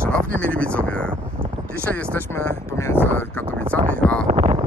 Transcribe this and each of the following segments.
Szanowni mili widzowie, dzisiaj jesteśmy pomiędzy Katowicami a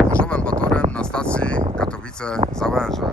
Chorzowem Batorem na stacji Katowice-Załęże.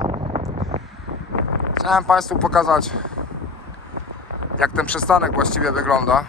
Chciałem Państwu pokazać jak ten przystanek właściwie wygląda.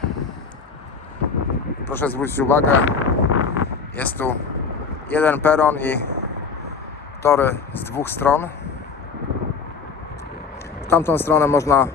Proszę zwrócić uwagę, jest tu jeden peron i tory z dwóch stron. W tamtą stronę można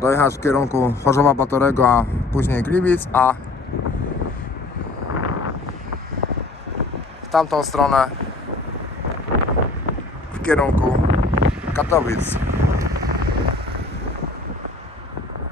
dojechać w kierunku Chorzowa Batorego, a później Gliwic, a w tamtą stronę w kierunku Katowic.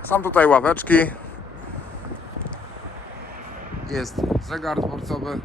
Są tutaj ławeczki. Jest zegar dworcowy.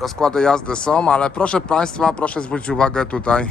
Rozkłady jazdy są, ale proszę Państwa, proszę zwrócić uwagę tutaj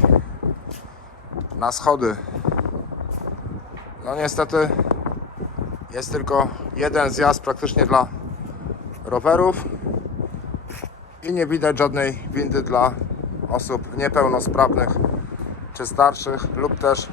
na schody. No niestety jest tylko jeden zjazd praktycznie dla rowerów i nie widać żadnej windy dla osób niepełnosprawnych czy starszych lub też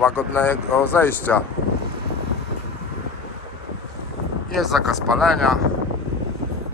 łagodnego zejścia. Jest zakaz palenia,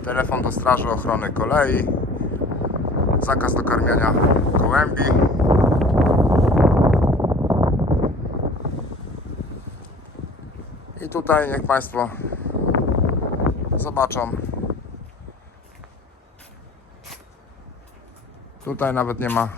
telefon do Straży Ochrony Kolei, zakaz dokarmiania gołębi. Tutaj niech Państwo zobaczą. Tutaj nawet nie ma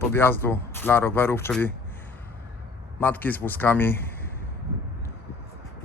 podjazdu dla rowerów, czyli matki z wózkami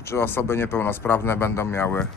czy osoby niepełnosprawne będą miały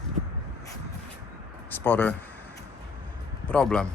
spory problem.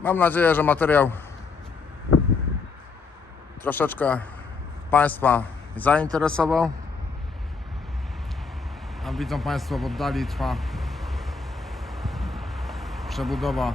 Mam nadzieję, że materiał troszeczkę Państwa zainteresował. A widzą Państwo w oddali trwa przebudowa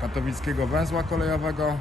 katowickiego węzła kolejowego.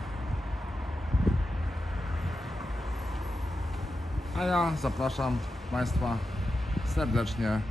A ja zapraszam Państwa serdecznie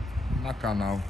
na kanał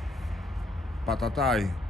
Patataj.